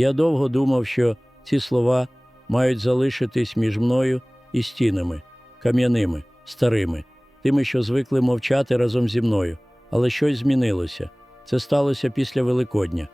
Я довго думав, що ці слова мають залишитись між мною і стінами, кам'яними, старими, тими, що звикли мовчати разом зі мною. Але щось змінилося. Це сталося після Великодня.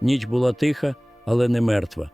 Ніч була тиха, але не мертва.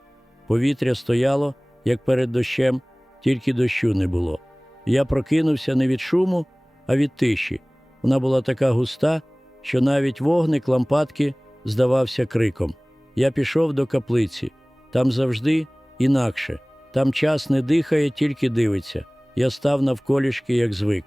Повітря стояло, як перед дощем, тільки дощу не було. Я прокинувся не від шуму, а від тиші. Вона була така густа, що навіть вогник лампадки здавався криком. Я пішов до каплиці. Там завжди інакше. Там час не дихає, тільки дивиться. Я став навколішки, як звик.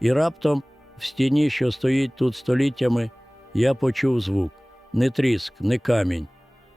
І раптом, в стіні, що стоїть тут століттями, я почув звук не тріск, не камінь.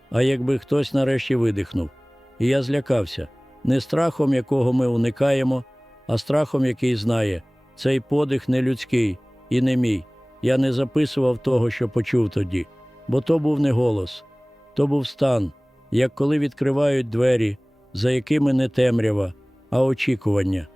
А якби хтось нарешті видихнув. І я злякався не страхом, якого ми уникаємо, а страхом, який знає, цей подих не людський і не мій. Я не записував того, що почув тоді, бо то був не голос, то був стан, як коли відкривають двері, за якими не темрява, а очікування.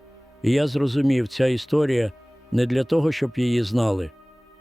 І я зрозумів, ця історія не для того, щоб її знали,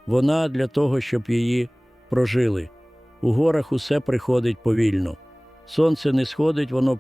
вона для того, щоб її прожили. У горах усе приходить повільно. Сонце не сходить, воно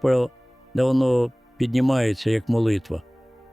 воно піднімається, як молитва.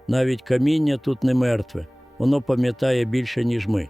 Навіть каміння тут не мертве, воно пам'ятає більше, ніж ми.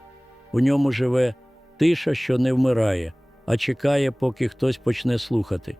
У ньому живе тиша, що не вмирає, а чекає, поки хтось почне слухати.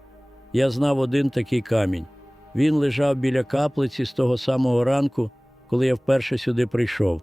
Я знав один такий камінь. Він лежав біля каплиці з того самого ранку, коли я вперше сюди прийшов.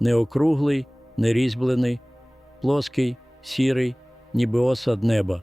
Не округлий, не різьблений, плоский, сірий, ніби осад неба,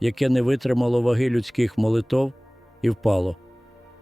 яке не витримало ваги людських молитов і впало.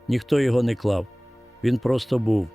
Ніхто його не клав. Він просто був.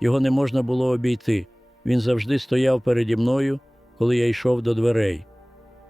Його не можна було обійти. Він завжди стояв переді мною, коли я йшов до дверей.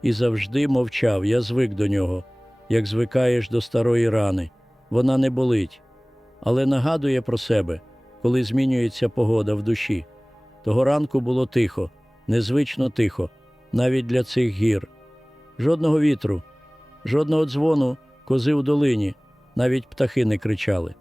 І завжди мовчав, я звик до нього, як звикаєш до старої рани. Вона не болить, але нагадує про себе, коли змінюється погода в душі. Того ранку було тихо, незвично тихо, навіть для цих гір. Жодного вітру, жодного дзвону, кози у долині, навіть птахи не кричали.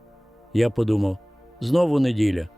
Я подумав знову неділя,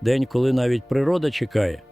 день, коли навіть природа чекає.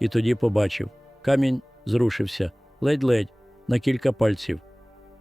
І тоді побачив камінь зрушився ледь-ледь на кілька пальців,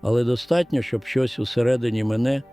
але достатньо, щоб щось усередині мене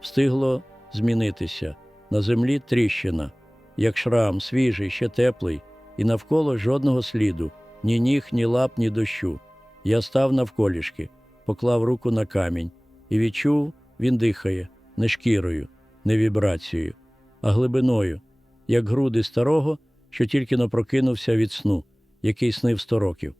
встигло змінитися. На землі тріщина, як шрам, свіжий, ще теплий, і навколо жодного сліду, ні ніг, ні лап, ні дощу. Я став навколішки, поклав руку на камінь і відчув, він дихає не шкірою, не вібрацією, а глибиною, як груди старого, що тільки но прокинувся від сну, який снив сто років.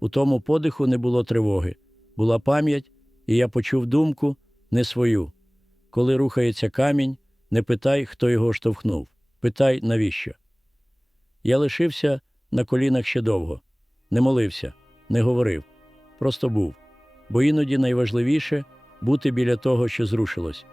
У тому подиху не було тривоги, була пам'ять, і я почув думку не свою. Коли рухається камінь, не питай, хто його штовхнув, питай, навіщо. Я лишився на колінах ще довго, не молився, не говорив, просто був. Бо іноді найважливіше бути біля того, що зрушилось,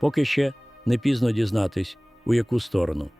поки ще не пізно дізнатись, у яку сторону.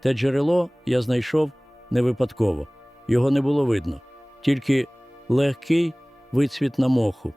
Те джерело я знайшов не випадково, його не було видно, тільки легкий вицвіт на моху,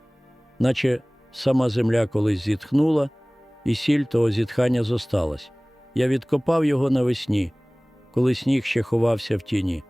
наче сама земля колись зітхнула, і сіль того зітхання зосталась. Я відкопав його навесні, коли сніг ще ховався в тіні.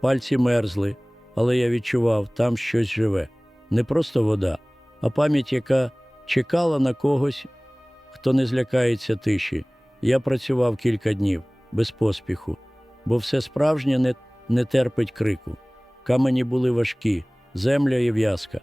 Пальці мерзли, але я відчував, там щось живе. Не просто вода, а пам'ять, яка чекала на когось, хто не злякається тиші. Я працював кілька днів без поспіху, бо все справжнє не, не терпить крику. Камені були важкі, земля і в'язка.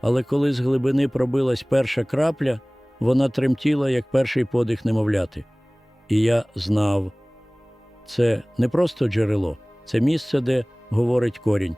Але коли з глибини пробилась перша крапля, вона тремтіла, як перший подих немовляти. І я знав, це не просто джерело, це місце, де говорить корінь.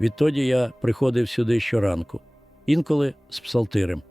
Відтоді я приходив сюди щоранку, інколи з псалтирем,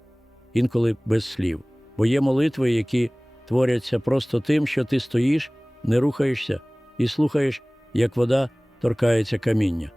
інколи без слів, бо є молитви, які творяться просто тим, що ти стоїш, не рухаєшся і слухаєш, як вода торкається каміння.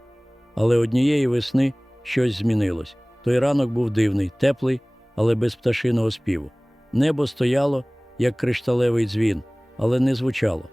Але однієї весни щось змінилось. Той ранок був дивний, теплий, але без пташиного співу. Небо стояло, як кришталевий дзвін, але не звучало.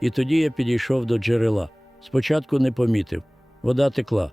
І тоді я підійшов до джерела. Спочатку не помітив. Вода текла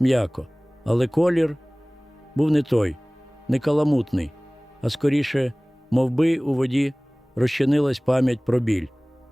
м'яко, але колір був не той, не каламутний, а скоріше, мов би, у воді розчинилась пам'ять про біль.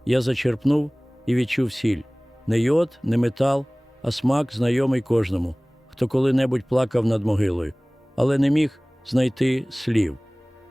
Я зачерпнув і відчув сіль. Не йод, не метал, а смак знайомий кожному, хто коли-небудь плакав над могилою, але не міг знайти слів.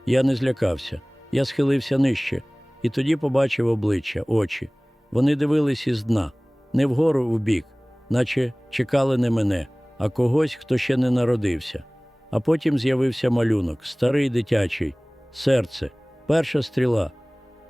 Я не злякався. Я схилився нижче, і тоді побачив обличчя, очі. Вони дивились із дна, не вгору в бік, наче чекали не мене, а когось, хто ще не народився. А потім з'явився малюнок, старий дитячий, серце, перша стріла.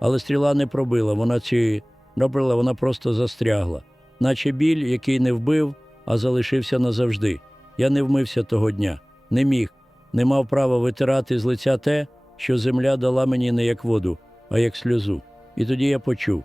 Але стріла не пробила, вона ці пробила, вона просто застрягла, наче біль, який не вбив, а залишився назавжди. Я не вмився того дня, не міг, не мав права витирати з лиця те, що земля дала мені не як воду, а як сльозу. І тоді я почув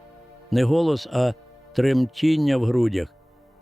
не голос, а тремтіння в грудях.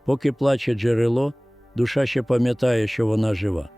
Поки плаче джерело, душа ще пам'ятає, що вона жива.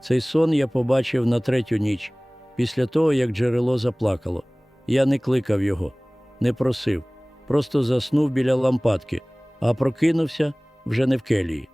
Цей сон я побачив на третю ніч, після того, як джерело заплакало. Я не кликав його, не просив, просто заснув біля лампадки, а прокинувся вже не в келії.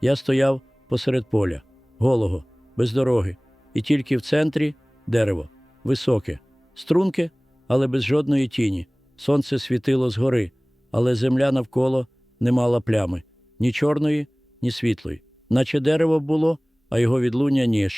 Я стояв посеред поля, голого, без дороги, і тільки в центрі дерево, високе, струнке, але без жодної тіні. Сонце світило згори, але земля навколо не мала плями ні чорної, ні світлої, наче дерево було, а його відлуння ні.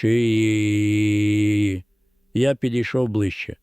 Я підійшов ближче.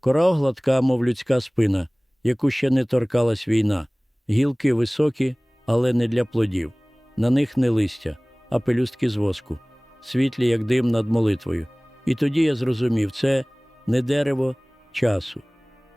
Кора гладка, мов людська спина, яку ще не торкалась війна, гілки високі, але не для плодів. На них не листя, а пелюстки з воску, світлі, як дим над молитвою. І тоді я зрозумів, це не дерево часу,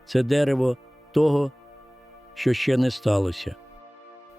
це дерево того, що ще не сталося.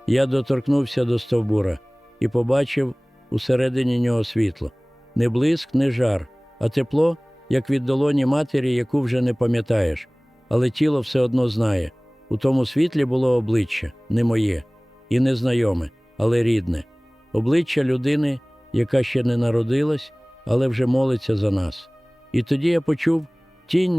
Я доторкнувся до стовбура і побачив усередині нього світло. Не блиск, не жар, а тепло, як від долоні матері, яку вже не пам'ятаєш, але тіло все одно знає. У тому світлі було обличчя, не моє, і незнайоме, але рідне. Обличчя людини, яка ще не народилась, але вже молиться за нас. І тоді я почув, тінь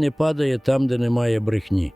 не падає там, де немає брехні,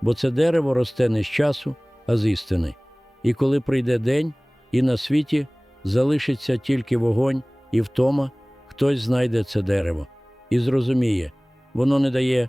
бо це дерево росте не з часу, а з істини. І коли прийде день, і на світі залишиться тільки вогонь і втома, хтось знайде це дерево і зрозуміє, воно не дає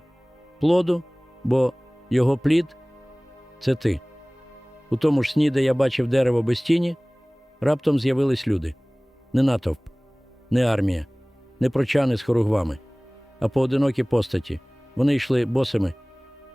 плоду, бо його плід це ти. У тому ж сні, де я бачив дерево без тіні, раптом з'явились люди не натовп, не армія, не прочани з хоругвами, а поодинокі постаті. Вони йшли босими.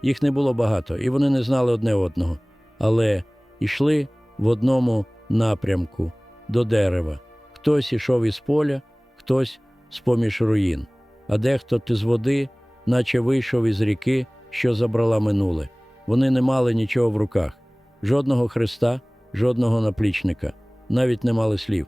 Їх не було багато, і вони не знали одне одного, але йшли в одному напрямку до дерева. Хтось ішов із поля, хтось з поміж руїн, а дехто ти з води, наче вийшов із ріки, що забрала минуле. Вони не мали нічого в руках, жодного хреста, жодного наплічника, навіть не мали слів,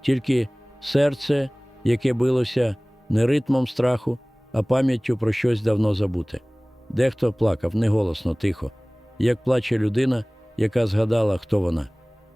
тільки серце, яке билося не ритмом страху, а пам'яттю про щось давно забуте. Дехто плакав неголосно, тихо, як плаче людина, яка згадала, хто вона.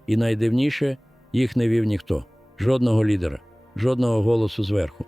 І найдивніше їх не вів ніхто, жодного лідера, жодного голосу зверху.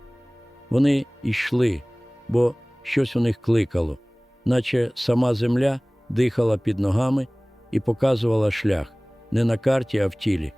Вони йшли, бо щось у них кликало, наче сама земля дихала під ногами і показувала шлях не на карті, а в тілі.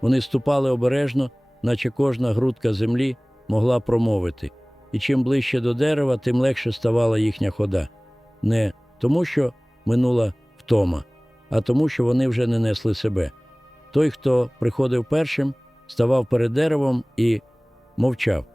Вони ступали обережно, наче кожна грудка землі могла промовити, і чим ближче до дерева, тим легше ставала їхня хода. Не тому, що минула втома, а тому, що вони вже не несли себе. Той, хто приходив першим, ставав перед деревом і мовчав,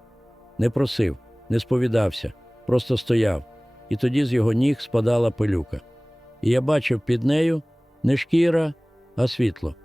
не просив, не сповідався, просто стояв, і тоді з його ніг спадала пилюка. І я бачив під нею не шкіра, а світло.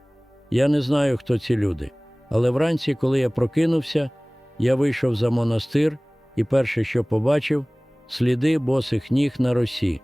Я не знаю, хто ці люди, але вранці, коли я прокинувся, я вийшов за монастир і перше, що побачив, сліди босих ніг на росі,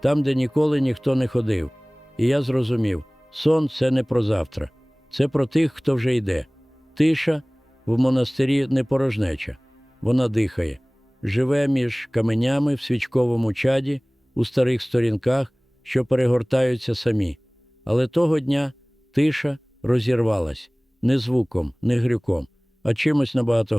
там, де ніколи ніхто не ходив. І я зрозумів, сон це не про завтра, це про тих, хто вже йде. Тиша в монастирі не порожнеча, вона дихає, живе між каменями в свічковому чаді, у старих сторінках, що перегортаються самі. Але того дня тиша розірвалась не звуком, не грюком, а чимось набагато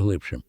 глибшим.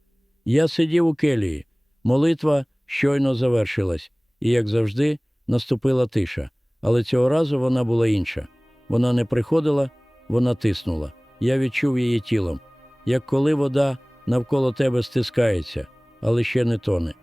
Я сидів у келії, молитва щойно завершилась, і, як завжди, наступила тиша. Але цього разу вона була інша. Вона не приходила, вона тиснула. Я відчув її тілом, як коли вода навколо тебе стискається, але ще не тоне.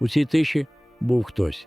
У цій тиші був хтось.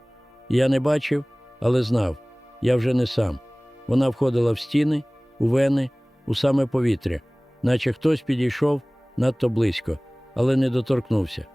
Я не бачив, але знав, я вже не сам. Вона входила в стіни, у вени, у саме повітря, наче хтось підійшов надто близько, але не доторкнувся,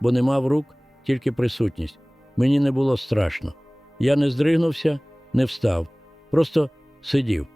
бо не мав рук, тільки присутність. Мені не було страшно. Я не здригнувся, не встав, просто сидів.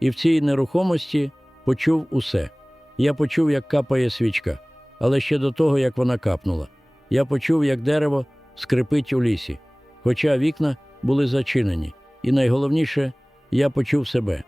І в цій нерухомості почув усе. Я почув, як капає свічка, але ще до того, як вона капнула. Я почув, як дерево скрипить у лісі, хоча вікна були зачинені. І найголовніше, я почув себе,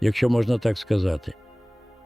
якщо можна так сказати.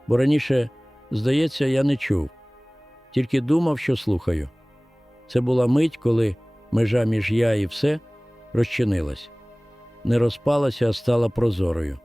Бо раніше, здається, я не чув, тільки думав, що слухаю. Це була мить, коли межа між я і все розчинилась, не розпалася, а стала прозорою.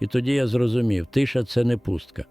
І тоді я зрозумів, тиша це не пустка.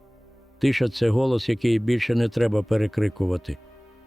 Тиша це голос, який більше не треба перекрикувати.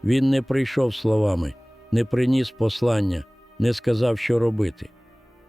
Він не прийшов словами, не приніс послання, не сказав, що робити.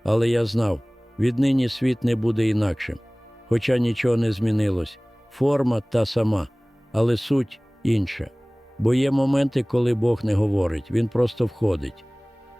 Але я знав, віднині світ не буде інакшим. Хоча нічого не змінилось, форма та сама, але суть інша. Бо є моменти, коли Бог не говорить, Він просто входить.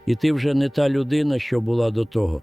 І ти вже не та людина, що була до того.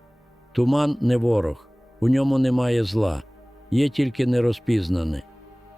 Туман не ворог, у ньому немає зла, є тільки нерозпізнане.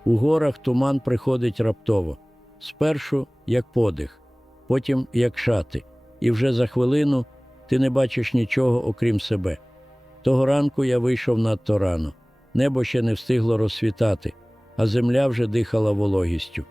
У горах туман приходить раптово, спершу як подих, потім як шати, і вже за хвилину ти не бачиш нічого, окрім себе. Того ранку я вийшов надто рано. Небо ще не встигло розсвітати, а земля вже дихала вологістю.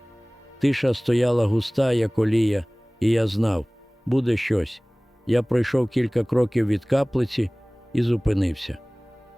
Тиша стояла густа, як олія, і я знав, буде щось. Я пройшов кілька кроків від каплиці і зупинився.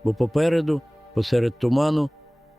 Бо попереду, посеред туману,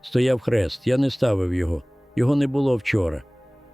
стояв хрест. Я не ставив його. Його не було вчора,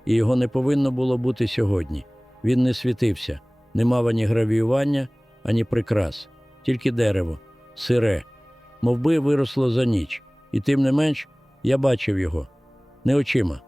і його не повинно було бути сьогодні. Він не світився, не мав ані гравіювання, ані прикрас, тільки дерево, сире, мовби виросло за ніч, і тим не менш я бачив його не очима,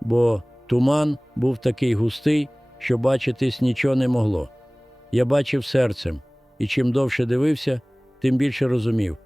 бо туман був такий густий, що бачитись нічого не могло. Я бачив серцем, і чим довше дивився, тим більше розумів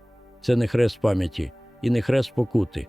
це не хрест пам'яті і не хрест покути.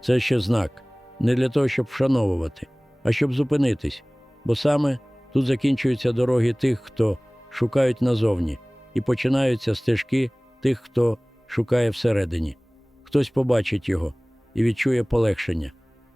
Це ще знак, не для того, щоб вшановувати, а щоб зупинитись, бо саме тут закінчуються дороги тих, хто шукають назовні, і починаються стежки тих, хто шукає всередині. Хтось побачить його і відчує полегшення,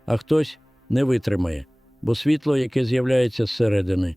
а хтось не витримає, бо світло, яке з'являється зсередини,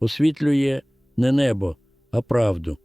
освітлює не небо, а правду.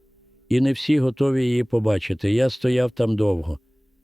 І не всі готові її побачити. Я стояв там довго.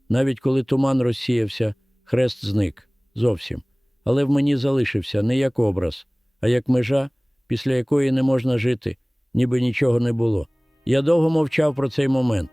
Навіть коли туман розсіявся, хрест зник зовсім. Але в мені залишився не як образ, а як межа, після якої не можна жити, ніби нічого не було. Я довго мовчав про цей момент,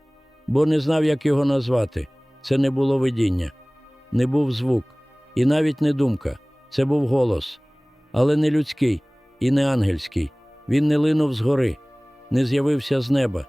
бо не знав, як його назвати. Це не було видіння, не був звук, і навіть не думка. Це був голос, але не людський і не ангельський. Він не линув згори, не з'явився з неба.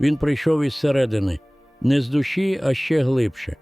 Він прийшов із середини, не з душі, а ще глибше,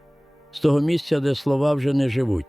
з того місця, де слова вже не живуть,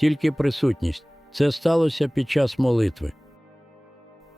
тільки присутність. Це сталося під час молитви.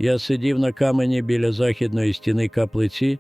Я сидів на камені біля західної стіни каплиці,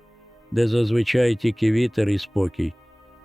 де зазвичай тільки вітер і спокій.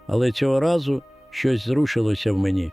Але цього разу щось зрушилося в мені,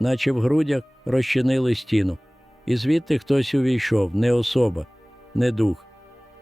наче в грудях розчинили стіну, і звідти хтось увійшов, не особа, не дух,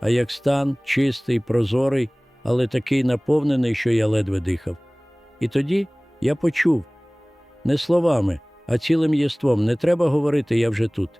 а як стан чистий, прозорий, але такий наповнений, що я ледве дихав. І тоді я почув не словами, а цілим єством не треба говорити я вже тут.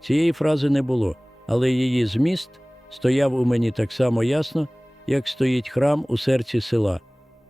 Цієї фрази не було, але її зміст стояв у мені так само ясно, як стоїть храм у серці села,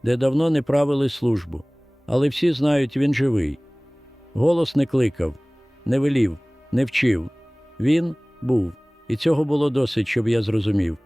де давно не правили службу, але всі знають, він живий. Голос не кликав, не велів, не вчив. Він був, і цього було досить, щоб я зрозумів.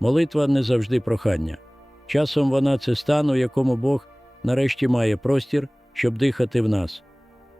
Молитва не завжди прохання. Часом вона це стан, у якому Бог нарешті має простір, щоб дихати в нас.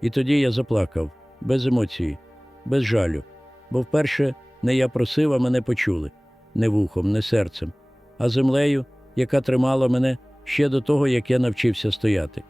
І тоді я заплакав, без емоції, без жалю, бо вперше не я просив, а мене почули не вухом, не серцем, а землею, яка тримала мене ще до того, як я навчився стояти.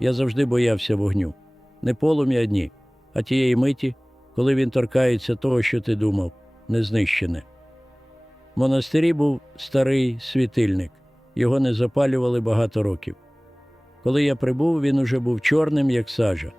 Я завжди боявся вогню, не полум'я дні, а тієї миті, коли він торкається того, що ти думав, не знищене. В монастирі був старий світильник, його не запалювали багато років. Коли я прибув, він уже був чорним, як сажа.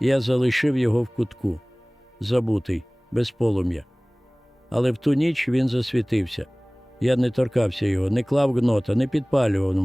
Я залишив його в кутку, забутий, без полум'я. Але в ту ніч він засвітився. Я не торкався його, не клав гнота, не підпалював.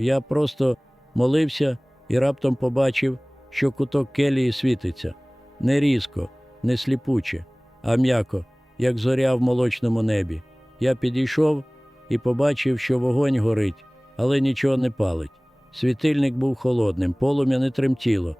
Я просто молився і раптом побачив, що куток келії світиться не різко, не сліпуче, а м'яко, як зоря в молочному небі. Я підійшов і побачив, що вогонь горить, але нічого не палить. Світильник був холодним, полум'я не тремтіло,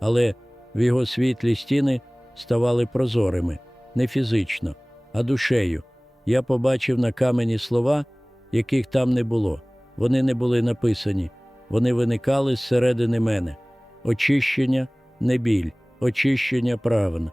але в його світлі стіни ставали прозорими, не фізично, а душею. Я побачив на камені слова, яких там не було. Вони не були написані, вони виникали зсередини мене. Очищення не біль, очищення правильно.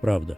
Правда.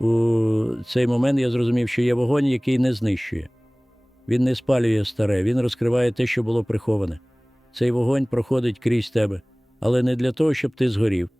У цей момент я зрозумів, що є вогонь, який не знищує. Він не спалює старе, він розкриває те, що було приховане. Цей вогонь проходить крізь тебе, але не для того, щоб ти згорів,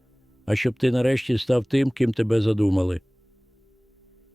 а щоб ти нарешті став тим, ким тебе задумали.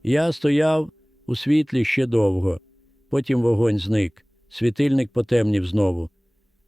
Я стояв у світлі ще довго, потім вогонь зник, світильник потемнів знову,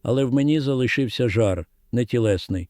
але в мені залишився жар, не тілесний,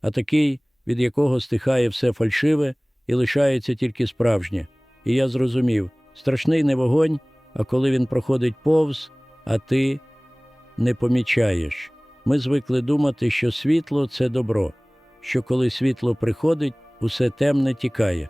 а такий, від якого стихає все фальшиве і лишається тільки справжнє. І я зрозумів страшний не вогонь, а коли він проходить повз, а ти не помічаєш. Ми звикли думати, що світло це добро, що коли світло приходить, усе темне тікає.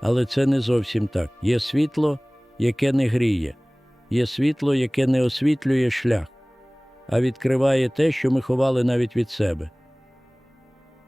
Але це не зовсім так. Є світло, яке не гріє, є світло, яке не освітлює шлях, а відкриває те, що ми ховали навіть від себе.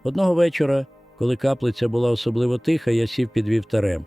Одного вечора, коли каплиця була особливо тиха, я сів під вівтарем.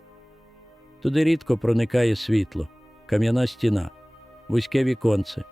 Туди рідко проникає світло, кам'яна стіна, вузьке віконце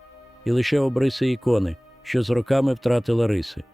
і лише обриси ікони, що з роками втратила риси.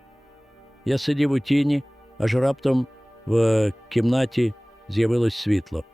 Я сидів у тіні, аж раптом в кімнаті з'явилось світло.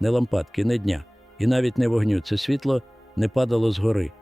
Не лампадки, не дня, і навіть не вогню. Це світло не падало згори.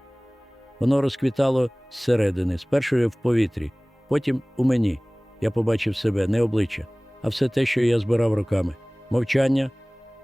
Воно розквітало зсередини, спершу в повітрі, потім у мені. Я побачив себе, не обличчя, а все те, що я збирав руками: мовчання,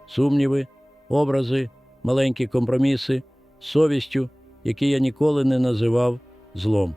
сумніви, образи, маленькі компроміси, совістю, які я ніколи не називав злом.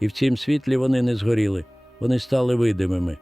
І в цім світлі вони не згоріли, вони стали видимими.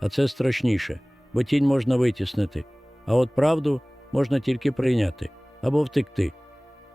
А це страшніше, бо тінь можна витіснити, а от правду можна тільки прийняти або втекти.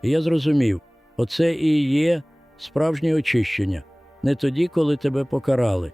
І я зрозумів, оце і є справжнє очищення, не тоді, коли тебе покарали,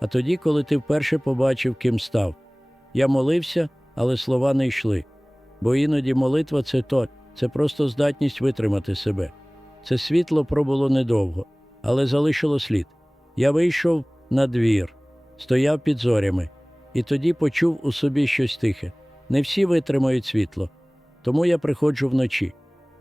а тоді, коли ти вперше побачив, ким став. Я молився, але слова не йшли. Бо іноді молитва це то, це просто здатність витримати себе. Це світло пробуло недовго, але залишило слід. Я вийшов на двір, стояв під зорями, і тоді почув у собі щось тихе. Не всі витримають світло, тому я приходжу вночі.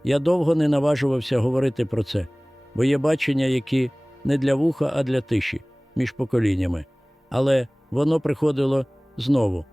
Я довго не наважувався говорити про це, бо є бачення, які не для вуха, а для тиші між поколіннями. Але воно приходило знову.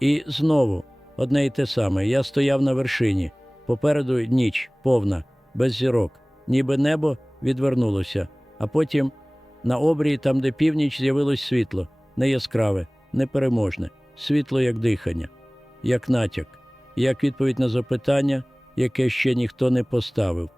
І знову одне й те саме. Я стояв на вершині, попереду ніч, повна, без зірок, ніби небо відвернулося, а потім на обрії, там, де північ, з'явилось світло, не яскраве, непереможне, світло як дихання, як натяк, як відповідь на запитання, яке ще ніхто не поставив.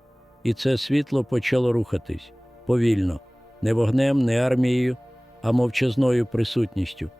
І це світло почало рухатись повільно, не вогнем, не армією, а мовчазною присутністю.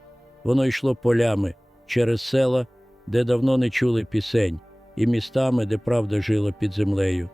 Воно йшло полями через села, де давно не чули пісень, і містами, де правда жила під землею.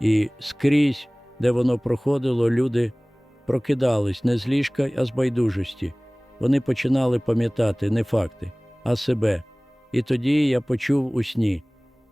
І скрізь, де воно проходило, люди прокидались не з ліжка, а з байдужості. Вони починали пам'ятати не факти, а себе. І тоді я почув у сні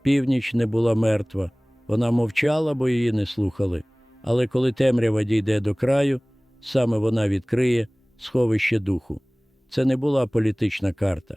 північ не була мертва. Вона мовчала, бо її не слухали. Але коли темрява дійде до краю, саме вона відкриє сховище духу. Це не була політична карта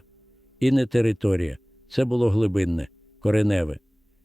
і не територія, це було глибинне, кореневе.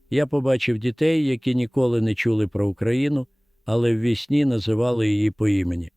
Я побачив дітей, які ніколи не чули про Україну, але в вісні називали її по імені.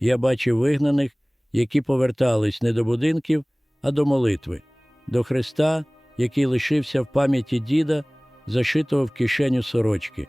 Я бачив вигнаних, які повертались не до будинків, а до молитви, до Христа, який лишився в пам'яті діда, зашитого в кишеню сорочки.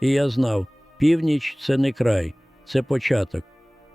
І я знав, північ це не край, це початок,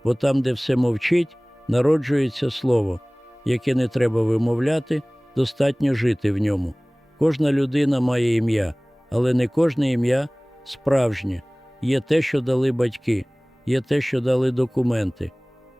бо там, де все мовчить, народжується слово, яке не треба вимовляти, достатньо жити в ньому. Кожна людина має ім'я, але не кожне ім'я справжнє. Є те, що дали батьки, є те, що дали документи,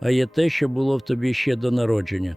а є те, що було в тобі ще до народження.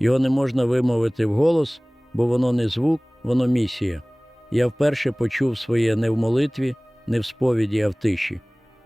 Його не можна вимовити вголос, бо воно не звук, воно місія. Я вперше почув своє не в молитві, не в сповіді, а в тиші.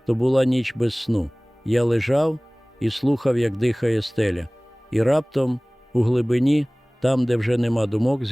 То була ніч без сну. Я лежав і слухав, як дихає стеля, і раптом, у глибині, там, де вже нема думок,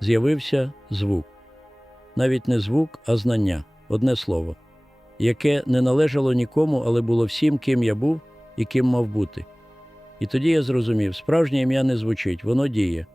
з'явився звук. Навіть не звук, а знання одне слово, яке не належало нікому, але було всім, ким я був і ким мав бути. І тоді я зрозумів, справжнє ім'я не звучить, воно діє.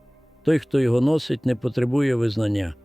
Той, хто його носить, не потребує визнання,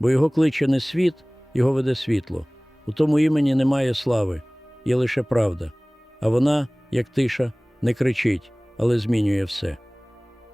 бо його кличе не світ, його веде світло. У тому імені немає слави, є лише правда, а вона, як тиша, не кричить, але змінює все.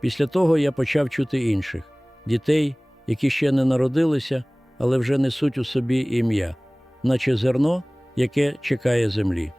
Після того я почав чути інших дітей, які ще не народилися, але вже несуть у собі ім'я, наче зерно, яке чекає землі.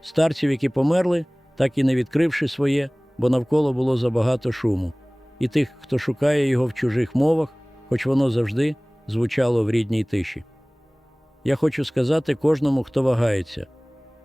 Старців, які померли, так і не відкривши своє, бо навколо було забагато шуму, і тих, хто шукає його в чужих мовах, хоч воно завжди звучало в рідній тиші. Я хочу сказати кожному, хто вагається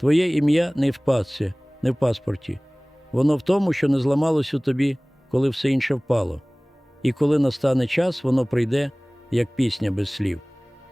твоє ім'я не в пасці, не в паспорті. Воно в тому, що не зламалось у тобі, коли все інше впало. І коли настане час, воно прийде, як пісня без слів.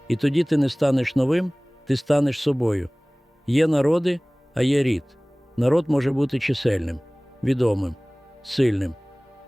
І тоді ти не станеш новим, ти станеш собою. Є народи, а є рід. Народ може бути чисельним, відомим, сильним.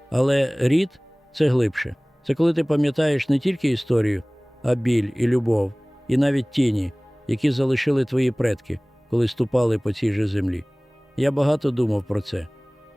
Але рід це глибше. Це коли ти пам'ятаєш не тільки історію, а біль і любов, і навіть тіні, які залишили твої предки, коли ступали по цій же землі. Я багато думав про це.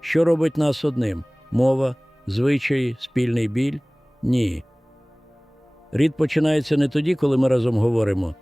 Що робить нас одним? Мова, звичаї, спільний біль? Ні. Рід починається не тоді, коли ми разом говоримо,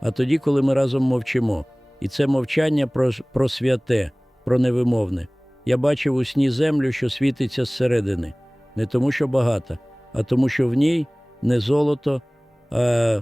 а тоді, коли ми разом мовчимо. І це мовчання про, про святе, про невимовне. Я бачив у сні землю, що світиться зсередини, не тому, що багата, а тому, що в ній не золото, а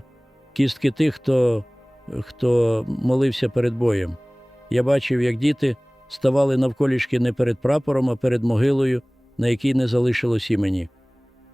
кістки тих, хто, хто молився перед боєм. Я бачив, як діти ставали навколішки не перед прапором, а перед могилою, на якій не залишилось імені.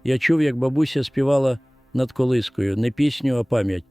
Я чув, як бабуся співала над колискою, не пісню, а пам'ять,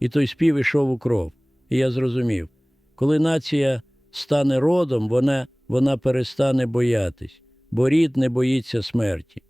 і той спів ішов у кров. І я зрозумів, коли нація стане родом, вона, вона перестане боятись, бо рід не боїться смерті.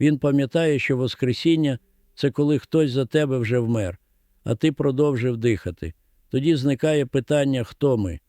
Він пам'ятає, що Воскресіння це коли хтось за тебе вже вмер, а ти продовжив дихати. Тоді зникає питання, хто ми,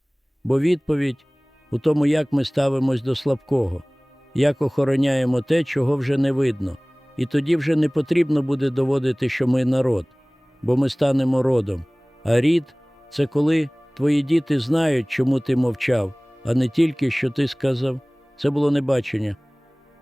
бо відповідь у тому, як ми ставимось до слабкого, як охороняємо те, чого вже не видно. І тоді вже не потрібно буде доводити, що ми народ, бо ми станемо родом. А рід це коли твої діти знають, чому ти мовчав, а не тільки що ти сказав. Це було не бачення,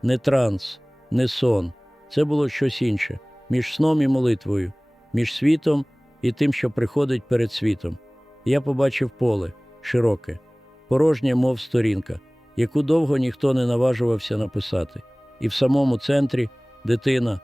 не транс, не сон. Це було щось інше між сном і молитвою, між світом і тим, що приходить перед світом. Я побачив поле широке, порожнє, мов сторінка, яку довго ніхто не наважувався написати, і в самому центрі дитина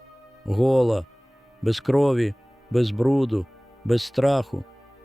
гола, без крові, без бруду, без страху,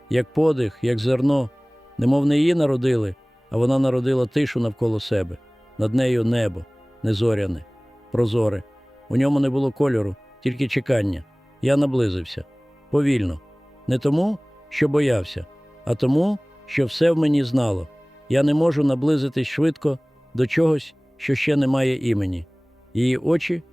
як подих, як зерно, немов не її народили, а вона народила тишу навколо себе, над нею небо, незоряне, прозоре. У ньому не було кольору, тільки чекання. Я наблизився повільно, не тому, що боявся, а тому, що все в мені знало. Я не можу наблизитись швидко до чогось, що ще не має імені. Її очі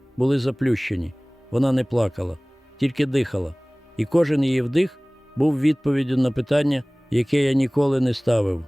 були заплющені. Вона не плакала, тільки дихала, і кожен її вдих був відповіддю на питання, яке я ніколи не ставив.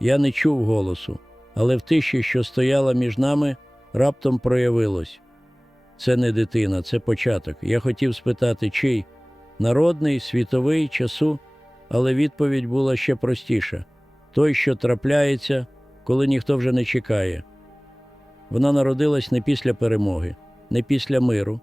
Я не чув голосу, але в тиші, що стояла між нами, раптом проявилось. Це не дитина, це початок. Я хотів спитати, чий народний, світовий часу, але відповідь була ще простіша той, що трапляється, коли ніхто вже не чекає. Вона народилась не після перемоги, не після миру,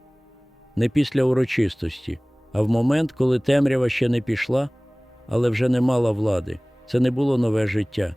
не після урочистості, а в момент, коли темрява ще не пішла, але вже не мала влади. Це не було нове життя.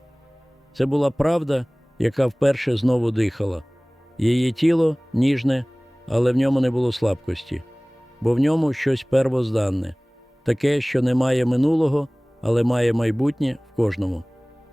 Це була правда, яка вперше знову дихала. Її тіло ніжне, але в ньому не було слабкості, бо в ньому щось первозданне, таке, що не має минулого, але має майбутнє в кожному.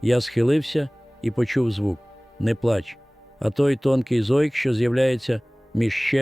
Я схилився і почув звук не плач, а той тонкий зойк, що з'являється між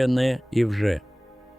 і вже.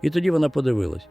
І тоді вона подивилась,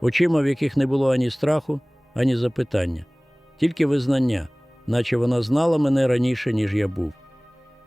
очима, в яких не було ані страху, ані запитання, тільки визнання, наче вона знала мене раніше, ніж я був.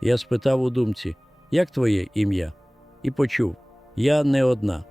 Я спитав у думці, як твоє ім'я? І почув я не одна.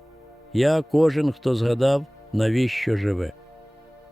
Я кожен, хто згадав, навіщо живе.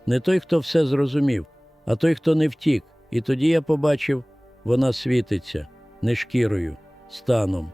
Не той, хто все зрозумів, а той, хто не втік. І тоді я побачив, вона світиться не шкірою, станом,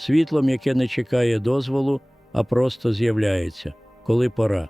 світлом, яке не чекає дозволу, а просто з'являється, коли пора.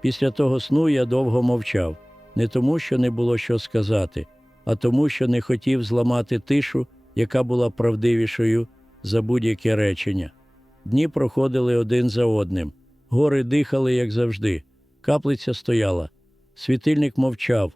Після того сну я довго мовчав, не тому, що не було що сказати, а тому, що не хотів зламати тишу, яка була правдивішою за будь-яке речення. Дні проходили один за одним, гори дихали, як завжди, каплиця стояла, світильник мовчав.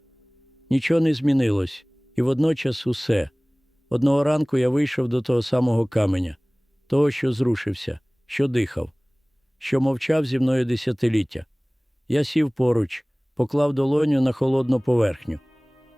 Нічого не змінилось, і водночас усе. Одного ранку я вийшов до того самого каменя, того, що зрушився, що дихав, що мовчав зі мною десятиліття. Я сів поруч, поклав долоню на холодну поверхню.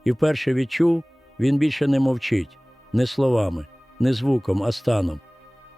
І вперше відчув, він більше не мовчить, не словами, не звуком, а станом.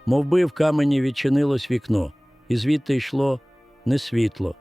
Мовби в камені відчинилось вікно, і звідти йшло не світло,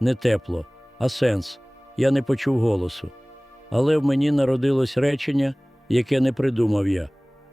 не тепло, а сенс. Я не почув голосу. Але в мені народилось речення, яке не придумав я.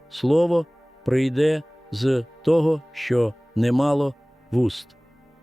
Слово прийде з того, що не мало вуст,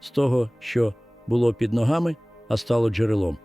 з того, що було під ногами, а стало джерелом.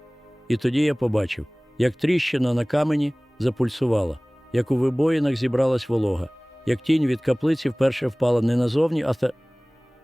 І тоді я побачив, як тріщина на камені запульсувала, як у вибоїнах зібралась волога, як тінь від каплиці вперше впала не назовні, а, та...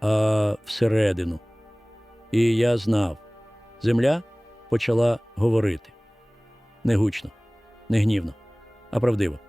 а всередину. І я знав, земля почала говорити не гучно, не гнівно, а правдиво.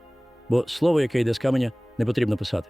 Бо слово, яке йде з каменя, не потрібно писати.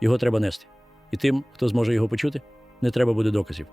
Його треба нести. І тим, хто зможе його почути, не треба буде доказів.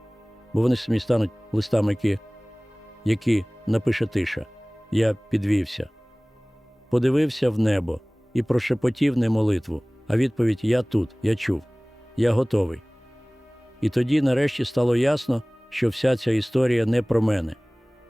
Бо вони самі стануть листами, які, які напише тиша. Я підвівся, подивився в небо і прошепотів не молитву, а відповідь Я тут, я чув, я готовий. І тоді нарешті стало ясно, що вся ця історія не про мене,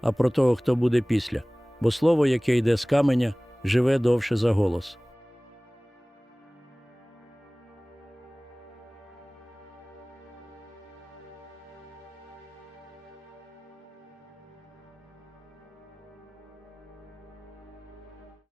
а про того, хто буде після, бо слово, яке йде з каменя, живе довше за голос.